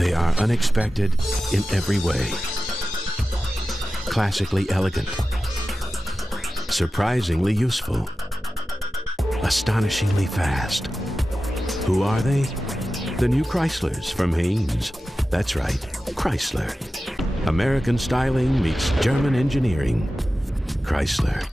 They are unexpected in every way. Classically elegant. Surprisingly useful. Astonishingly fast. Who are they? The new Chryslers from Haynes. That's right, Chrysler. American styling meets German engineering. Chrysler.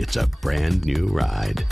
It's a brand new ride.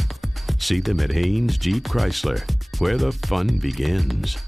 See them at Haynes Jeep Chrysler, where the fun begins.